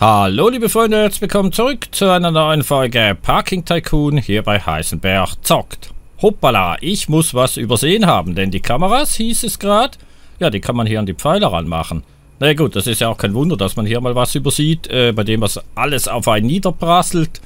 Hallo liebe Freunde, herzlich willkommen zurück zu einer neuen Folge Parking Tycoon hier bei Heisenberg zockt. Hoppala, ich muss was übersehen haben, denn die Kameras, hieß es gerade, ja, die kann man hier an die Pfeiler ranmachen. Na gut, das ist ja auch kein Wunder, dass man hier mal was übersieht, äh, bei dem was alles auf einen niederprasselt.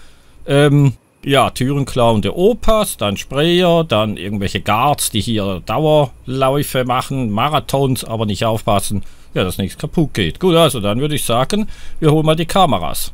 Ähm, ja, Türenklauende Opas, dann Sprayer, dann irgendwelche Guards, die hier Dauerläufe machen, Marathons, aber nicht aufpassen, ja, dass nichts kaputt geht. Gut, also dann würde ich sagen, wir holen mal die Kameras.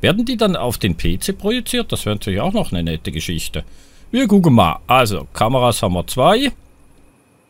Werden die dann auf den PC projiziert? Das wäre natürlich auch noch eine nette Geschichte. Wir gucken mal. Also, Kameras haben wir zwei.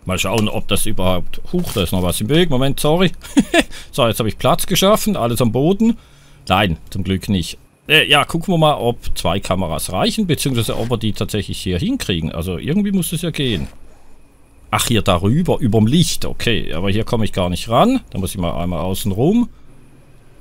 Mal schauen, ob das überhaupt... Huch, da ist noch was im Weg. Moment, sorry. so, jetzt habe ich Platz geschaffen. Alles am Boden. Nein, zum Glück nicht. Äh, ja, gucken wir mal, ob zwei Kameras reichen, beziehungsweise ob wir die tatsächlich hier hinkriegen. Also irgendwie muss es ja gehen. Ach, hier darüber, überm Licht. Okay, aber hier komme ich gar nicht ran. Da muss ich mal einmal außen rum.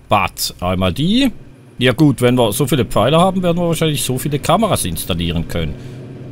Bad, einmal die. Ja gut, wenn wir so viele Pfeiler haben, werden wir wahrscheinlich so viele Kameras installieren können.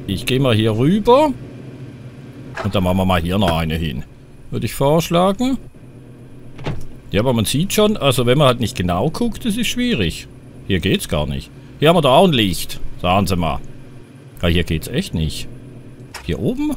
Ich gehe mal hier rüber. Und dann machen wir mal hier noch eine hin. Würde ich vorschlagen. Ja, aber man sieht schon, also wenn man halt nicht genau guckt, das ist schwierig. Hier geht's gar nicht. Hier haben wir da auch ein Licht. Sagen Sie mal. Ja, hier geht's echt nicht. Hier oben?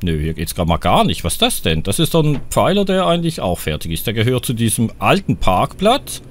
Nö, hier geht's gerade mal gar nicht. Was ist das denn? Das ist doch ein Pfeiler, der eigentlich auch fertig ist. Der gehört zu diesem alten Parkplatz.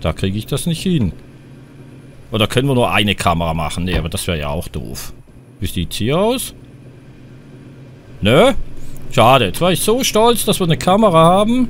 Da kriege ich das nicht hin. Oder können wir nur eine Kamera machen? Nee, aber das wäre ja auch doof. Wie sieht's hier aus? Nö. Schade. Jetzt war ich so stolz, dass wir eine Kamera haben.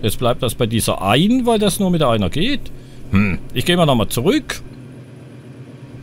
Jetzt bleibt das bei dieser einen, weil das nur mit einer geht. Hm. Ich gehe mal nochmal zurück.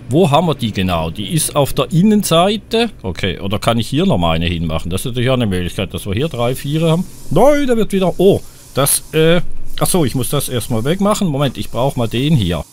Wo haben wir die genau? Die ist auf der Innenseite. Okay, oder kann ich hier nochmal eine hinmachen? Das ist natürlich auch eine Möglichkeit, dass wir hier drei, vier haben. Nein, da wird wieder... Oh, das, äh... Achso, ich muss das erstmal wegmachen. Moment, ich brauche mal den hier.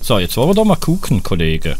So, jetzt wollen wir doch mal gucken, Kollege.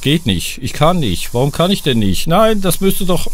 Geht nicht. Ich kann nicht. Warum kann ich denn nicht? Nein, das müsste doch...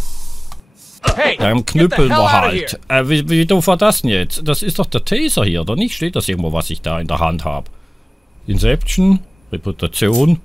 Hey, Dann knüppeln wir halt. Äh, wie, wie doof war das denn jetzt? Das ist doch der Taser hier, oder nicht? Steht das irgendwo, was ich da in der Hand habe? Inception, Reputation.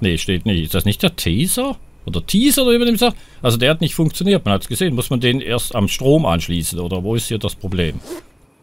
Nee, steht nicht. Ist das nicht der Taser? Oder Teaser, oder wie man dem sagt? Also der hat nicht funktioniert, man hat es gesehen. Muss man den erst am Strom anschließen, oder wo ist hier das Problem?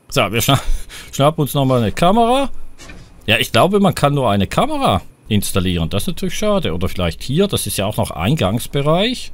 So, wir schna schnappen uns nochmal eine Kamera. Ja, ich glaube, man kann nur eine Kamera installieren. Das ist natürlich schade. Oder vielleicht hier, das ist ja auch noch Eingangsbereich.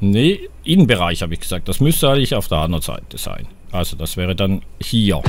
Nee, Innenbereich habe ich gesagt. Das müsste eigentlich auf der anderen Seite sein. Also das wäre dann hier.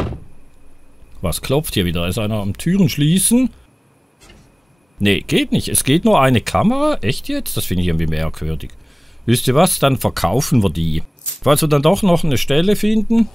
Was klopft hier wieder? Ist einer am Türen schließen? Nee, geht nicht. Es geht nur eine Kamera. Echt jetzt? Das finde ich irgendwie merkwürdig. Wisst ihr was? Dann verkaufen wir die. Falls wir dann doch noch eine Stelle finden,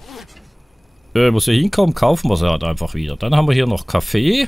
äh, wo sie hinkommen, kaufen wir sie halt einfach wieder. Dann haben wir hier noch Kaffee.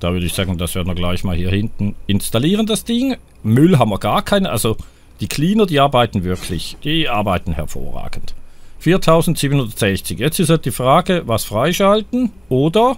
Da würde ich sagen, das werden wir gleich mal hier hinten installieren, das Ding. Müll haben wir gar keinen. Also die Cleaner, die arbeiten wirklich. Die arbeiten hervorragend. 4760. Jetzt ist halt die Frage, was freischalten oder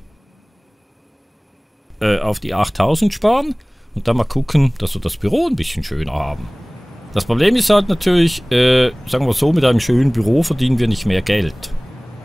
äh, auf die 8000 sparen und dann mal gucken, dass wir das Büro ein bisschen schöner haben. Das Problem ist halt natürlich, äh, sagen wir so, mit einem schönen Büro verdienen wir nicht mehr Geld.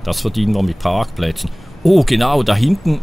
Das verdienen wir mit Parkplätzen. Oh, genau, da hinten...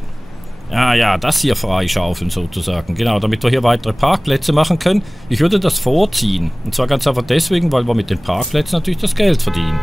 Ja, ja, das hier freischaufeln sozusagen. Genau, damit wir hier weitere Parkplätze machen können. Ich würde das vorziehen. Und zwar ganz einfach deswegen, weil wir mit den Parkplätzen natürlich das Geld verdienen.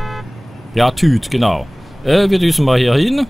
Ja, Tüt, genau. Äh, wir düsen mal hier hin.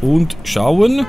Und schauen.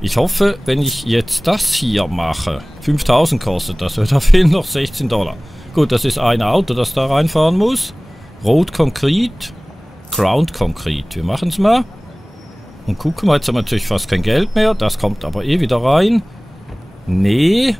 Ich hoffe, wenn ich jetzt das hier mache. 5000 kostet das. Da fehlen noch 16 Dollar. Gut, das ist ein Auto, das da reinfahren muss. Rot Konkret. Ground Konkret. Wir machen es mal. Und gucken wir, jetzt haben wir natürlich fast kein Geld mehr. Das kommt aber eh wieder rein. Nee.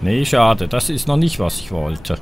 Nee, schade. Das ist noch nicht, was ich wollte.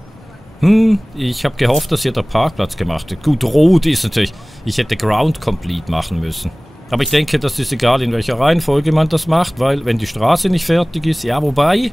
Hm, ich habe gehofft, dass hier der Parkplatz gemacht wird. Gut, rot ist natürlich... Ich hätte Ground Complete machen müssen. Aber ich denke, das ist egal, in welcher Reihenfolge man das macht, weil wenn die Straße nicht fertig ist... Ja, wobei...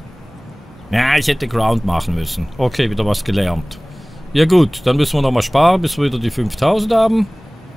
Ja, ich hätte Ground machen müssen. Okay, wieder was gelernt. Ja gut, dann müssen wir nochmal sparen, bis wir wieder die 5000 haben.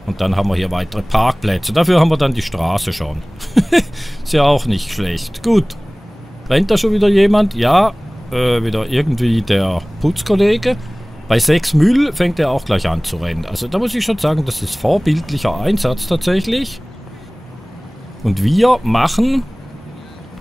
Und dann haben wir hier weitere Parkplätze. Dafür haben wir dann die Straße schon. ist ja auch nicht schlecht. Gut. Rennt da schon wieder jemand? Ja, äh, wieder irgendwie der Putzkollege. Bei 6 Müll fängt er auch gleich an zu rennen. Also da muss ich schon sagen, das ist vorbildlicher Einsatz tatsächlich. Und wir machen...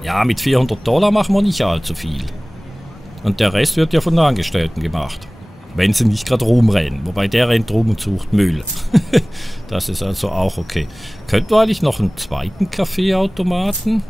Ja, mit 400 Dollar machen wir nicht allzu viel. Und der Rest wird ja von den Angestellten gemacht. Wenn sie nicht gerade rumrennen. Wobei der rennt rum und sucht Müll. das ist also auch okay. Könnten wir eigentlich noch einen zweiten Kaffeeautomaten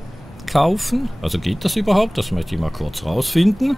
kaufen? Also geht das überhaupt? Das möchte ich mal kurz rausfinden.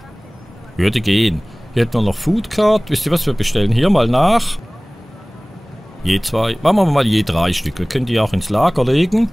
Würde gehen. Hier hätten wir noch Foodcard. Wisst ihr was? Wir bestellen hier mal nach. Je zwei. Machen wir mal je drei Stück. Wir können die auch ins Lager legen.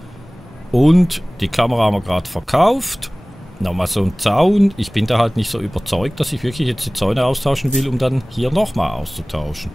Und die Kamera haben wir gerade verkauft. Nochmal so ein Zaun. Ich bin da halt nicht so überzeugt, dass ich wirklich jetzt die Zäune austauschen will, um dann hier nochmal auszutauschen.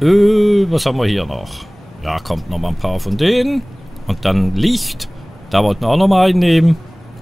Äh, was haben wir hier noch? Ja, kommt nochmal ein paar von denen. Und dann Licht. Da wollten wir auch nochmal einnehmen.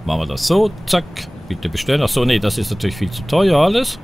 Machen wir das so. Zack. Bitte bestellen. Achso, nee, das ist natürlich viel zu teuer alles.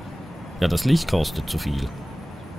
Ja, das Licht kostet zu viel.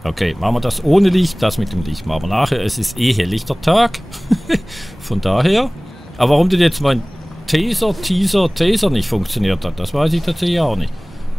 Okay, machen wir das ohne Licht. Das mit dem Licht machen wir nachher. Es ist eh helllichter Tag. Von daher. Aber warum denn jetzt mein Taser, Teaser, Taser nicht funktioniert hat, das weiß ich tatsächlich auch nicht.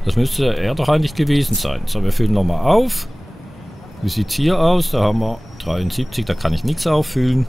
Das müsste er doch eigentlich gewesen sein. So, wir füllen nochmal auf. Wie sieht es hier aus? Da haben wir 73, da kann ich nichts auffüllen.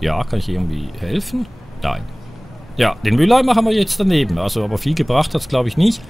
Ja, kann ich irgendwie helfen? Nein. Ja, den Mülleimer haben wir jetzt daneben. Also, aber viel gebracht hat es, glaube ich, nicht.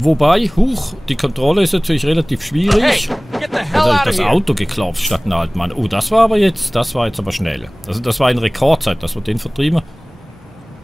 Wobei, huch, die Kontrolle ist natürlich relativ schwierig. Hey, also ich das Auto geklopft statt einen alten Mann. Oh, das war aber jetzt, das war jetzt aber schnell. Also das war in Rekordzeit, dass wir den vertrieben.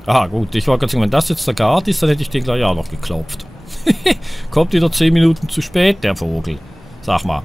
Aha, gut. Ich war ganz wenn das jetzt der Guard ist, dann hätte ich den gleich auch noch geklopft. Kommt wieder 10 Minuten zu spät, der Vogel. Sag mal.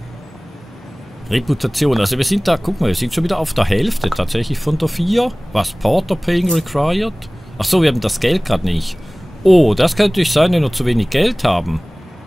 Reputation. Also wir sind da, guck mal, wir sind schon wieder auf der Hälfte tatsächlich von der 4. Was? Porter Paying Required? Achso, wir haben das Geld gerade nicht. Oh, das könnte natürlich sein, wenn wir zu wenig Geld haben.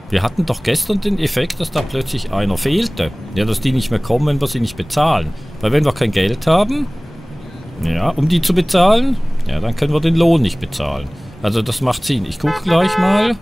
Wir hatten doch gestern den Effekt, dass da plötzlich einer fehlte. Ja, dass die nicht mehr kommen, wenn wir sie nicht bezahlen. Weil wenn wir kein Geld haben, ja, um die zu bezahlen, ja, dann können wir den Lohn nicht bezahlen. Also das macht Sinn. Ich gucke gleich mal.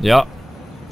Ja,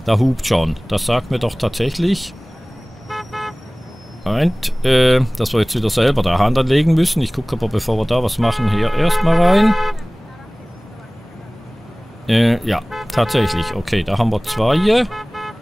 da hupt schon. Das sagt mir doch tatsächlich... Moment, äh, dass wir jetzt wieder selber da Hand anlegen müssen. Ich gucke aber, bevor wir da was machen, hier erstmal rein. Äh, ja, tatsächlich. Okay, da haben wir zwei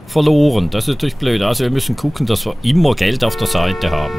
verloren. Das ist natürlich blöd. Also wir müssen gucken, dass wir immer Geld auf der Seite haben.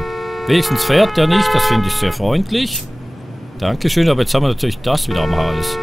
Wenigstens fährt der nicht. Das finde ich sehr freundlich. Dankeschön, aber jetzt haben wir natürlich das wieder am Hals.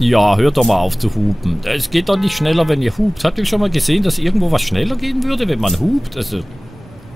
Ja, hört doch mal auf zu hupen. Es geht doch nicht schneller, wenn ihr hupt. Habt ihr schon mal gesehen, dass irgendwo was schneller gehen würde, wenn man hupt? Also,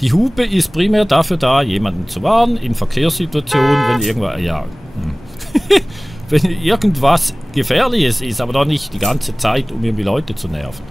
die Hupe ist primär dafür da, jemanden zu warnen, in Verkehrssituationen, wenn irgendwas... Ja, hm. wenn irgendwas Gefährliches ist, aber doch nicht die ganze Zeit, um irgendwie Leute zu nerven.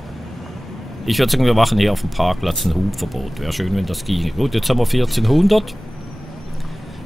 Ich würde sagen, wir machen hier auf dem Parkplatz ein Hubverbot. Wäre schön, wenn das ginge. Gut, jetzt haben wir 1400.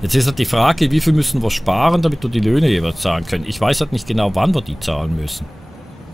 Jetzt ist halt die Frage, wie viel müssen wir sparen, damit wir die Löhne jeweils zahlen können. Ich weiß halt nicht genau, wann wir die zahlen müssen.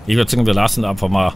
Ich würde sagen, wir lassen einfach mal,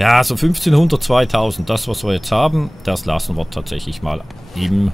ja, so 1500, 2000, das, was wir jetzt haben, das lassen wir tatsächlich mal im,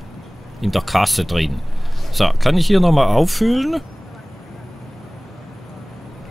in der Kasse drin. So, kann ich hier nochmal auffüllen?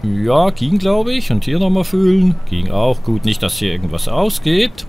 Ja, ging glaube ich. Und hier nochmal füllen. Ging auch. Gut, nicht, dass hier irgendwas ausgeht.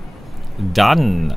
Dann.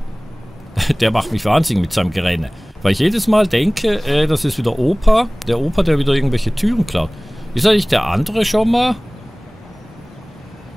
Der macht mich wahnsinnig mit seinem Gerenne. Weil ich jedes Mal denke, äh, das ist wieder Opa. Der Opa, der wieder irgendwelche Türen klaut. Ist eigentlich der andere schon mal?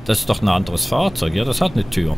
Das ist doch ein anderes Fahrzeug. Ja, das hat eine Tür.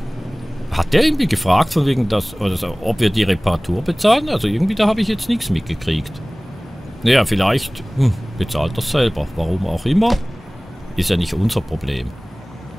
Hat der irgendwie gefragt, von wegen, das, also, ob wir die Reparatur bezahlen? Also irgendwie, da habe ich jetzt nichts mitgekriegt. Naja, vielleicht hm, bezahlt das selber. Warum auch immer. Ist ja nicht unser Problem.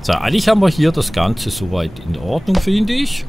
So, eigentlich haben wir hier das Ganze soweit in Ordnung, finde ich.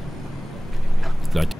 Vielleicht...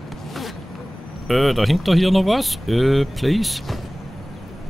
Äh, dahinter hier noch was? Äh, please.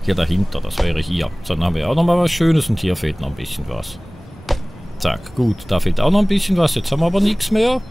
Hier dahinter, das wäre hier. So, dann haben wir auch noch mal was Schönes und hier fehlt noch ein bisschen was. Zack, gut, da fehlt auch noch ein bisschen was. Jetzt haben wir aber nichts mehr.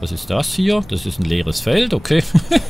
Was ist das hier? Das ist ein leeres Feld, okay.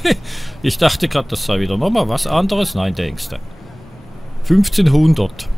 ich dachte gerade, das sei wieder nochmal was anderes. Nein, denkst du. 1500.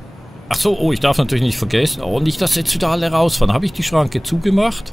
Achso, oh, ich darf natürlich nicht vergessen. Oh, nicht, dass jetzt wieder alle rausfahren. Habe ich die Schranke zugemacht?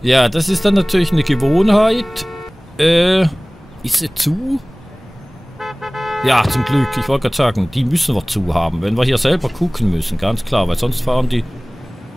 Ja, das ist dann natürlich eine Gewohnheit. Äh, ist sie zu? Ja, zum Glück. Ich wollte gerade sagen, die müssen wir zu haben, wenn wir hier selber gucken müssen. Ganz klar, weil sonst fahren die...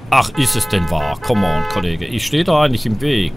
Ach, ist es denn wahr? Come on, Kollege. Ich stehe da eigentlich im Weg.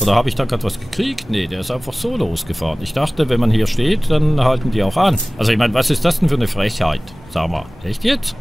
Oder habe ich da gerade was gekriegt? Nee, der ist einfach so losgefahren. Ich dachte, wenn man hier steht, dann halten die auch an. Also ich meine, was ist das denn für eine Frechheit? Sag mal, echt jetzt?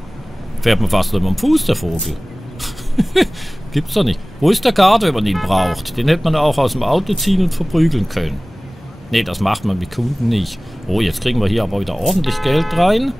Fährt man fast nur mit dem Fuß, der Vogel. Gibt's doch nicht. Wo ist der Guard, wenn man ihn braucht? Den hätte man auch aus dem Auto ziehen und verprügeln können. Nee, das macht man mit Kunden nicht. Oh, jetzt kriegen wir hier aber wieder ordentlich Geld rein.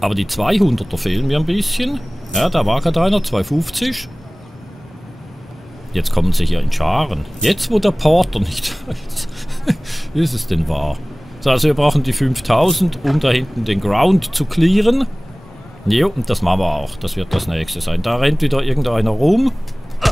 Aber die 200er fehlen mir ein bisschen. Ja, da war gerade einer, 250. Jetzt kommen sie hier in Scharen. Jetzt, wo der Porter nicht ist. ist es denn wahr? So, also wir brauchen die 5000, um da hinten den Ground zu clearen. Jo, und das machen wir auch. Das wird das nächste sein. Da rennt wieder irgendeiner rum.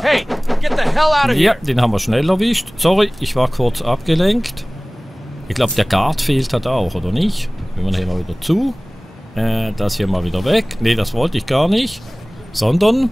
Hey, get the hell out of here. Ja, den haben wir schnell erwischt. Sorry, ich war kurz abgelenkt. Ich glaube, der Guard fehlt halt auch, oder nicht? Wir hier mal wieder zu. Äh, das hier mal wieder weg. Ne, das wollte ich gar nicht. Sondern,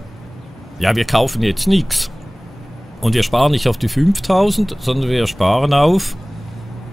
ja, wir kaufen jetzt nichts. Und wir sparen nicht auf die 5000, sondern wir sparen auf,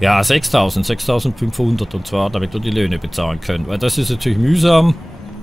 ja, 6000, 6500. Und zwar, damit wir die Löhne bezahlen können. Weil das ist natürlich mühsam.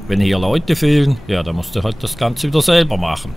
Wenn hier Leute fehlen, ja, dann musst du halt das Ganze wieder selber machen.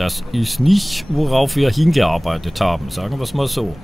Das ist nicht, worauf wir hingearbeitet haben, sagen wir es mal so.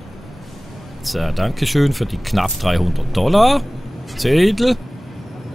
So, Dankeschön für die knapp 300 Dollar. Zettel.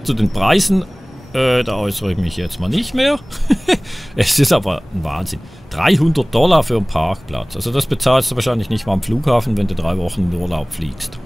Zu den Preisen, äh, da äußere ich mich jetzt mal nicht mehr. es ist aber ein Wahnsinn. 300 Dollar für einen Parkplatz. Also das bezahlst du wahrscheinlich nicht mal am Flughafen, wenn du drei Wochen in Urlaub fliegst.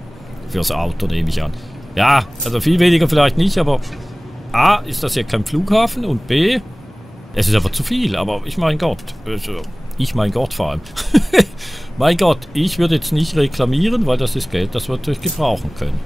Fürs Auto nehme ich an. Ja, also viel weniger vielleicht nicht, aber A, ist das hier kein Flughafen und B, es ist aber zu viel. Aber ich mein Gott, also ich mein Gott vor allem. mein Gott, ich würde jetzt nicht reklamieren, weil das ist Geld, das wir natürlich gebrauchen können.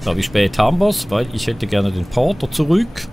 So, wie spät haben wir es? Weil ich hätte gerne den Porter zurück.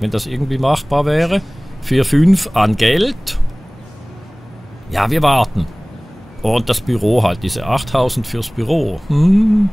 Wenn das irgendwie machbar wäre. 4,5 an Geld. Ja, wir warten. Und das Büro halt, diese 8000 fürs Büro. Hm.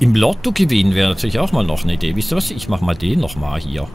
Im Lotto gewinnen wäre natürlich auch mal noch eine Idee. Wisst ihr was? Ich mache mal den nochmal hier.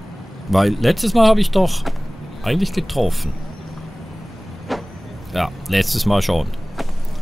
Weil letztes Mal habe ich doch eigentlich getroffen. Ja, letztes Mal schon.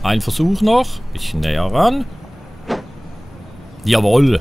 Ein Versuch noch. Bisschen näher ran. Jawohl.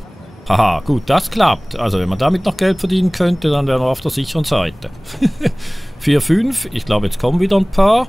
Haha, gut, das klappt. Also wenn man damit noch Geld verdienen könnte, dann wären wir auf der sicheren Seite. 4, 5. Ich glaube, jetzt kommen wieder ein paar.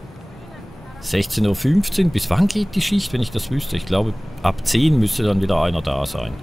16.15 Uhr. Bis wann geht die Schicht, wenn ich das wüsste? Ich glaube, ab 10 müsste dann wieder einer da sein.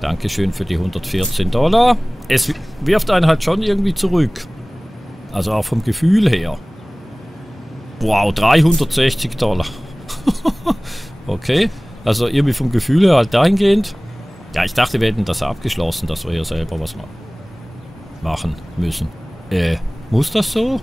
Dankeschön für die 114 Dollar. Es wirft einen halt schon irgendwie zurück. Also auch vom Gefühl her. Wow, 360 Dollar. okay. Also irgendwie vom Gefühl her halt dahingehend. Ja, ich dachte, wir hätten das abgeschlossen, dass wir hier selber was machen müssen. Äh, muss das so?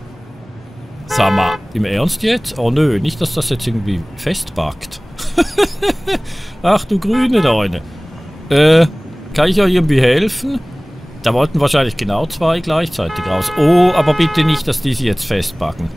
Sag mal, im Ernst jetzt? Oh nö, nicht, dass das jetzt irgendwie festbackt. Ach du grüne Deune. Äh, kann ich euch irgendwie helfen? Da wollten wahrscheinlich genau zwei gleichzeitig raus. Oh, aber bitte nicht, dass die sie jetzt festbacken.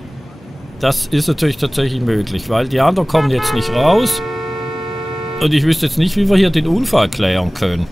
Das ist natürlich tatsächlich möglich, weil die anderen kommen jetzt nicht raus. Und ich wüsste jetzt nicht, wie wir hier den Unfall klären können.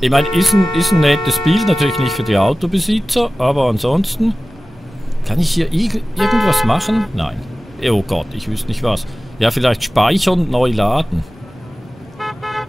Ich meine, ist ein, ist ein nettes Bild, natürlich nicht für die Autobesitzer, aber ansonsten... Kann ich hier irgendwas machen? Nein. Oh Gott, ich wüsste nicht was. Ja, vielleicht speichern, neu laden.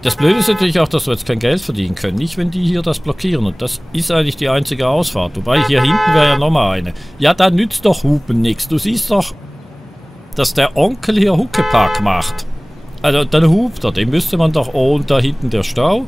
Das Blöde ist natürlich auch, dass wir jetzt kein Geld verdienen können. Nicht, wenn die hier das blockieren. Und das ist eigentlich die einzige Ausfahrt. Wobei, hier hinten wäre ja nochmal eine. Ja, da nützt doch Hupen nichts. Du siehst doch, dass der Onkel hier Huckepack macht. Also dann hupt er, den müsste man doch... Oh, und da hinten der Stau.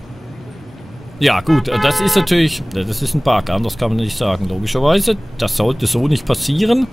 Ja gut, das ist natürlich... Das ist ein Bug, anders kann man nicht sagen, logischerweise. Das sollte so nicht passieren.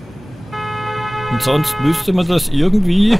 Und sonst müsste man das irgendwie...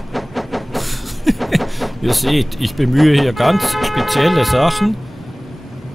Ihr seht, ich bemühe hier ganz spezielle Sachen.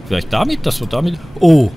Vielleicht damit, dass wir damit... Oh!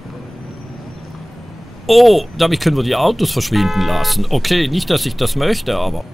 Oh, damit können wir die Autos verschwinden lassen. Okay, nicht, dass ich das möchte, aber...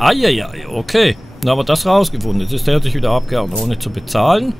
Eieiei, okay. Dann haben wir das rausgefunden. Jetzt ist der sich wieder abgehauen, ohne zu bezahlen.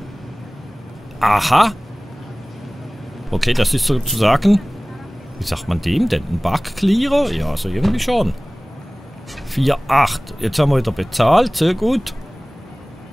Aha. Okay, das ist sozusagen... Wie sagt man dem denn? Ein Bug-Clearer? Ja, so irgendwie schon. 4, 8. Jetzt haben wir wieder bezahlt. Sehr gut.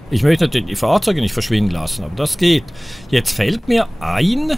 Ich möchte die Fahrzeuge nicht verschwinden lassen, aber das geht. Jetzt fällt mir ein...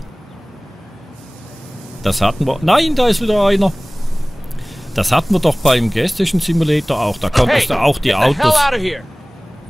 Das hatten wir... Nein, da ist wieder einer. Das hatten wir doch beim Gästischen Simulator auch. Da konntest hey, du auch die Autos...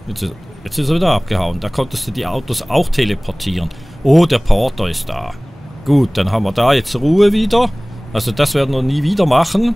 Jetzt ist, jetzt ist er wieder abgehauen. Da konntest du die Autos auch teleportieren. Oh, der Porter ist da. Gut, dann haben wir da jetzt Ruhe wieder. Also das werden wir nie wieder machen.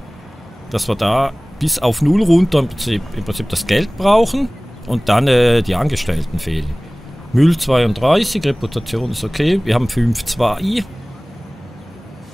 Dass wir da bis auf Null runter im Prinzip, im Prinzip das Geld brauchen. Und dann äh, die Angestellten fehlen. Müll 32, Reputation ist okay. Wir haben 5,2.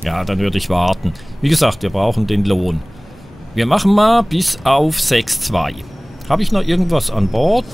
Ja, dann würde ich warten. Wie gesagt, wir brauchen den Lohn. Wir machen mal bis auf 6,2. Habe ich noch irgendwas an Bord?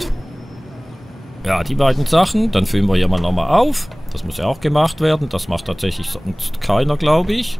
Ja, die beiden Sachen. Dann füllen wir hier mal nochmal auf. Das muss ja auch gemacht werden. Das macht tatsächlich sonst keiner, glaube ich.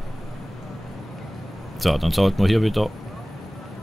So, dann sollten wir hier wieder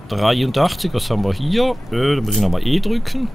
83. Was haben wir hier? Äh, da muss ich nochmal E drücken.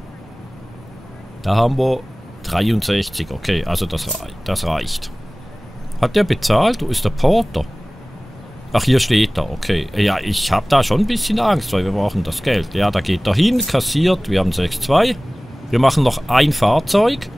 Da haben wir 63. Okay, also das, das reicht. Hat der bezahlt? Wo ist der Porter? Ach, hier steht er. Okay. Ja, ich habe da schon ein bisschen Angst, weil wir brauchen das Geld. Ja, da geht er hin, kassiert. Wir haben 6,2. Wir machen noch ein Fahrzeug.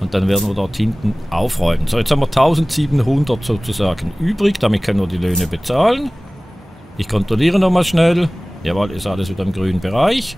Und dann werden wir dort hinten aufräumen. So, jetzt haben wir 1700 sozusagen übrig. Damit können wir die Löhne bezahlen. Ich kontrolliere nochmal schnell. Jawohl, ist alles wieder im grünen Bereich.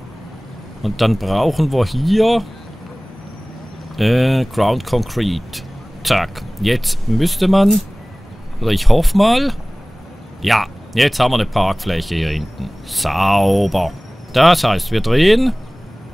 Und dann brauchen wir hier äh, Ground Concrete. Zack. Jetzt müsste man, oder ich hoffe mal, ja, jetzt haben wir eine Parkfläche hier hinten. Sauber. Das heißt, wir drehen.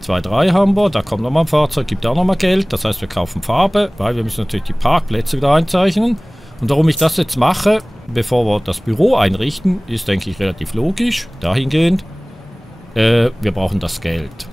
2, 3 haben wir. Da kommt nochmal ein Fahrzeug, gibt auch nochmal Geld. Das heißt, wir kaufen Farbe, weil wir müssen natürlich die Parkplätze wieder einzeichnen. Und warum ich das jetzt mache, bevor wir das Büro einrichten, ist, denke ich, relativ logisch. Dahingehend. Äh, wir brauchen das Geld.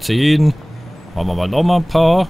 10. Machen wir mal nochmal ein paar.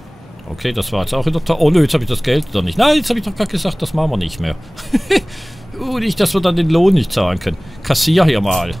Okay, das war jetzt auch wieder... Oh nö, jetzt habe ich das Geld wieder nicht. Nein, jetzt habe ich doch gerade gesagt, das machen wir nicht mehr. uh, nicht, dass wir dann den Lohn nicht zahlen können. Kassier hier mal.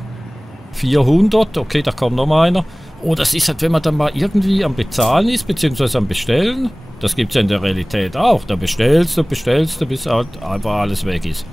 400. Okay, da kommt nochmal einer. Oh, das ist halt, wenn man dann mal irgendwie am Bezahlen ist, beziehungsweise am Bestellen. Das gibt es ja in der Realität auch. Da bestellst du, bestellst du, bis halt einfach alles weg ist.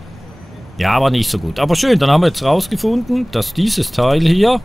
Ja, aber nicht so gut. Aber schön, dann haben wir jetzt rausgefunden, dass dieses Teil hier,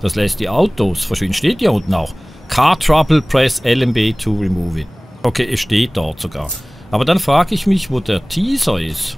das lässt die Autos verschwinden. Steht ja unten auch. Car Trouble, press LMB to remove it. Okay, es steht dort sogar. Aber dann frage ich mich, wo der Teaser ist.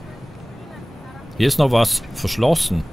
Hier ist noch was verschlossen.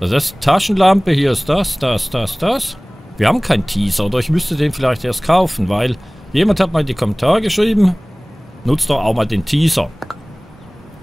Das ist Taschenlampe, hier ist das, das, das, das. Wir haben keinen Teaser, oder ich müsste den vielleicht erst kaufen, weil jemand hat mal in die Kommentare geschrieben, nutzt doch auch mal den Teaser.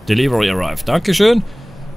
Delivery arrived. Dankeschön.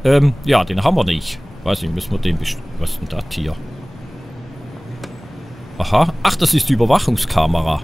Ähm, ja, den haben wir nicht. Weiß nicht, müssen wir den... Was ist denn das hier? Aha. Ach, das ist die Überwachungskamera.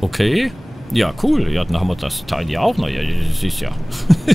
Okay. Ja, cool. Ja, dann haben wir das Teil ja auch noch. Ja, das ist ja...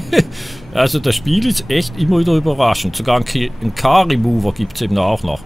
also das Spiel ist echt immer wieder überraschend. Sogar einen Car-Remover gibt es eben auch noch.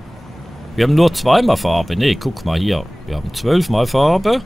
Wir haben nur zweimal Farbe. Ne, guck mal hier. Wir haben zwölfmal Farbe.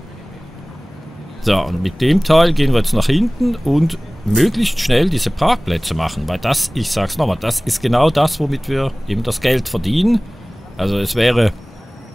So, und mit dem Teil gehen wir jetzt nach hinten und möglichst schnell diese Parkplätze machen. Weil das, ich sag's nochmal, das ist genau das, womit wir eben das Geld verdienen. Also es wäre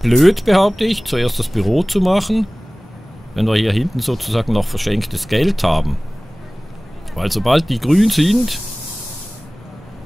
blöd, behaupte ich, zuerst das Büro zu machen, wenn wir hier hinten sozusagen noch verschenktes Geld haben. Weil sobald die grün sind,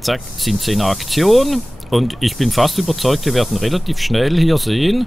zack, sind sie in Aktion. Und ich bin fast überzeugt, wir werden relativ schnell hier sehen,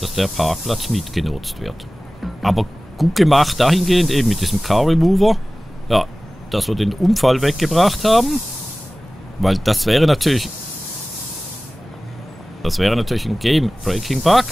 dass der Parkplatz mitgenutzt wird. Aber gut gemacht dahingehend, eben mit diesem Car Remover, ja, dass wir den Unfall weggebracht haben. Weil das wäre natürlich das wäre natürlich ein Game-Breaking-Bug.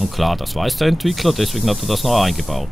Und klar, das weiß der Entwickler, deswegen hat er das noch eingebaut.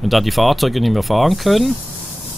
Wenn da die Fahrzeuge nicht mehr fahren können,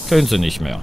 können sie nicht mehr.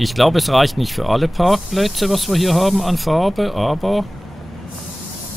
Ich glaube, es reicht nicht für alle Parkplätze, was wir hier haben an Farbe, aber...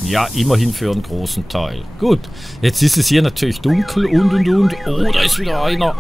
Ja, immerhin für einen großen Teil. Gut, jetzt ist es hier natürlich dunkel und und und. Oh, da ist wieder einer.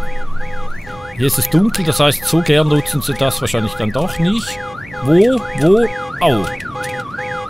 Hier ist es dunkel, das heißt, so gern nutzen sie das wahrscheinlich dann doch nicht. Wo? Wo? Au.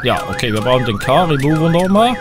Ja, okay, wir brauchen den Car-Remover nochmal.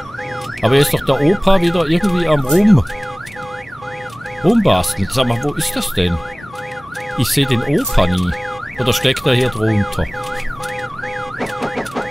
Aber jetzt ist doch der Opa wieder irgendwie am Rum... Rumbasteln. Sag mal, wo ist das denn? Ich sehe den Opa nie. Oder steckt er hier drunter?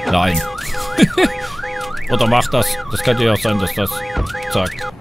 Nein. Oder macht das... Das könnte ja sein, dass das... Zack.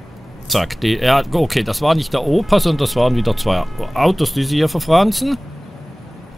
Zack. Die, ja, okay, das war nicht der Opa, sondern das waren wieder zwei Autos, die sie hier verfranzen.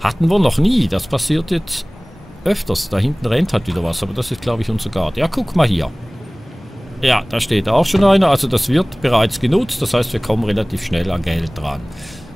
Hatten wir noch nie. Das passiert jetzt öfters. Da hinten rennt halt wieder was, aber das ist, glaube ich, unser Guard. Ja, guck mal hier. Ja, da steht auch schon einer. Also das wird bereits genutzt. Das heißt, wir kommen relativ schnell an Geld dran.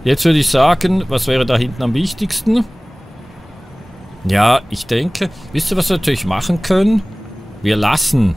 Jetzt würde ich sagen, was wäre da hinten am wichtigsten? Ja, ich denke, wisst ihr, was wir natürlich machen können? Wir lassen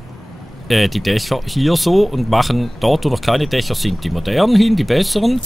äh, die Dächer hier so und machen dort, wo noch keine Dächer sind, die modernen hin, die besseren.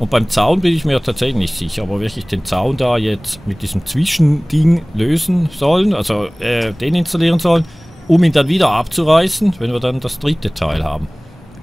Und beim Zaun bin ich mir tatsächlich nicht sicher, wir wirklich den Zaun da jetzt mit diesem Zwischending lösen sollen, also äh, den installieren sollen, um ihn dann wieder abzureißen, wenn wir dann das dritte Teil haben.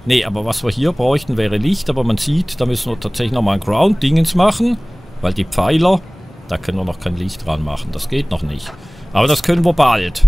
Ne, aber was wir hier bräuchten, wäre Licht, aber man sieht, da müssen wir tatsächlich nochmal ein Ground-Dingens machen, weil die Pfeiler, da können wir noch kein Licht dran machen, das geht noch nicht. Aber das können wir bald,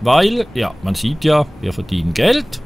weil, ja, man sieht ja, wir verdienen Geld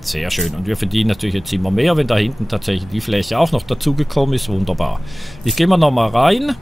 sehr schön. Und wir verdienen natürlich jetzt immer mehr, wenn da hinten tatsächlich die Fläche auch noch dazugekommen ist. Wunderbar. Ich gehe mal nochmal rein.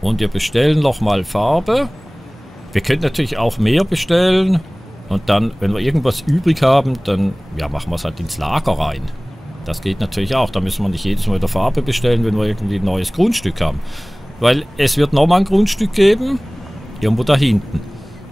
Und wir bestellen nochmal Farbe. Wir könnten natürlich auch mehr bestellen. Und dann, wenn wir irgendwas übrig haben, dann ja, machen wir es halt ins Lager rein. Das geht natürlich auch. Da müssen wir nicht jedes Mal wieder Farbe bestellen, wenn wir irgendwie ein neues Grundstück haben. Weil es wird nochmal ein Grundstück geben. Irgendwo da hinten.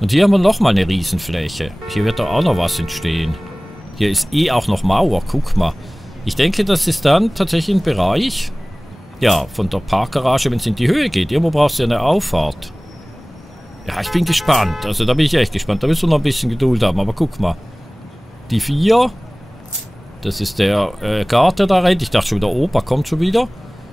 Und hier haben wir nochmal eine Riesenfläche. Hier wird da auch noch was entstehen. Hier ist eh auch noch Mauer. Guck mal. Ich denke, das ist dann tatsächlich ein Bereich, ja, von der Parkgarage, wenn es in die Höhe geht. Irgendwo brauchst du ja eine Auffahrt. Ja, ich bin gespannt. Also da bin ich echt gespannt. Da müssen wir noch ein bisschen Geduld haben. Aber guck mal. Die vier. Das ist der äh, Garten da rennt. Ich dachte schon wieder, Opa kommt schon wieder.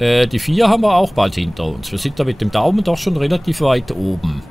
Äh, die vier haben wir auch bald hinter uns. Wir sind da mit dem Daumen doch schon relativ weit oben.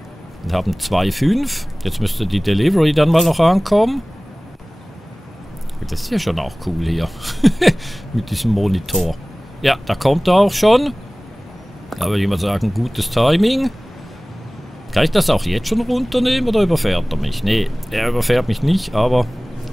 Wir haben 2,5. Jetzt müsste die Delivery dann mal noch ankommen. Das ist ja schon auch cool hier. mit diesem Monitor. Ja, da kommt er auch schon. Da würde ich mal sagen, gutes Timing. Kann ich das auch jetzt schon runternehmen oder überfährt er mich? Nee, er überfährt mich nicht, aber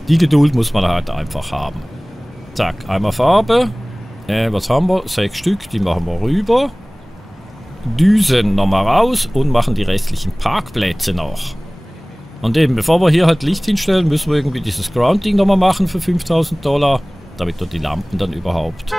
die Geduld muss man halt einfach haben. Zack, einmal Farbe. Äh, was haben wir? Sechs Stück, die machen wir rüber. Düsen nochmal raus und machen die restlichen Parkplätze noch. Und eben, bevor wir hier halt Licht hinstellen, müssen wir irgendwie dieses Grounding nochmal machen für 5000 Dollar, damit wir die Lampen dann überhaupt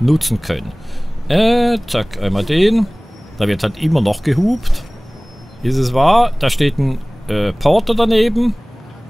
nutzen können. Äh, zack, einmal den. Da wird halt immer noch gehupt. Ist es wahr? Da steht ein äh, Porter daneben,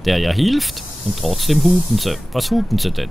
der ja hilft. Und trotzdem hupen sie. Was hupen sie denn?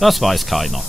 Das weiß keiner.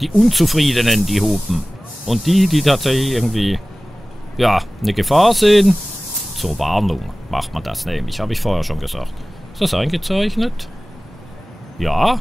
Die Unzufriedenen, die hupen. Und die, die tatsächlich irgendwie, ja, eine Gefahr sehen, zur Warnung macht man das nämlich. Habe ich vorher schon gesagt. Ist das eingezeichnet? Ja.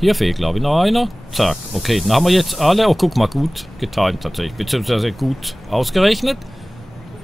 Hier fehlt, glaube ich, noch einer. Zack. Okay, dann haben wir jetzt alle. Oh, guck mal, gut geteilt tatsächlich. Beziehungsweise gut ausgerechnet.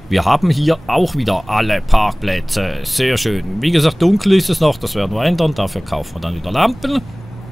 Wir haben hier auch wieder alle Parkplätze. Sehr schön. Wie gesagt, dunkel ist es noch. Das werden wir ändern. Dafür kaufen wir dann wieder Lampen.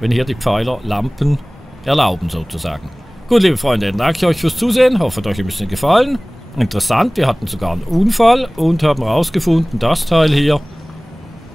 Wenn hier die Pfeiler Lampen erlauben, sozusagen. Gut, liebe Freunde, danke ich euch fürs Zusehen. Hoffe, hat euch ein bisschen gefallen. Interessant, wir hatten sogar einen Unfall und haben herausgefunden, das Teil hier...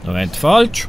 Moment, falsch.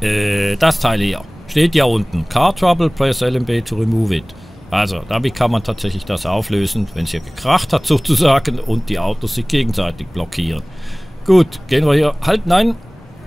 Äh, das Teil hier. Steht ja unten. Car Trouble, press LMB to remove it. Also, damit kann man tatsächlich das auflösen, wenn es hier gekracht hat sozusagen und die Autos sich gegenseitig blockieren. Gut, gehen wir hier... Halt, nein!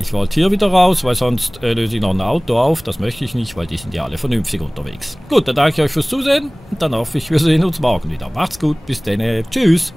Ich wollte hier wieder raus, weil sonst äh, löse ich noch ein Auto auf. Das möchte ich nicht, weil die sind ja alle vernünftig unterwegs. Gut, dann danke ich euch fürs Zusehen und dann hoffe ich, wir sehen uns morgen wieder. Macht's gut, bis dann. Tschüss!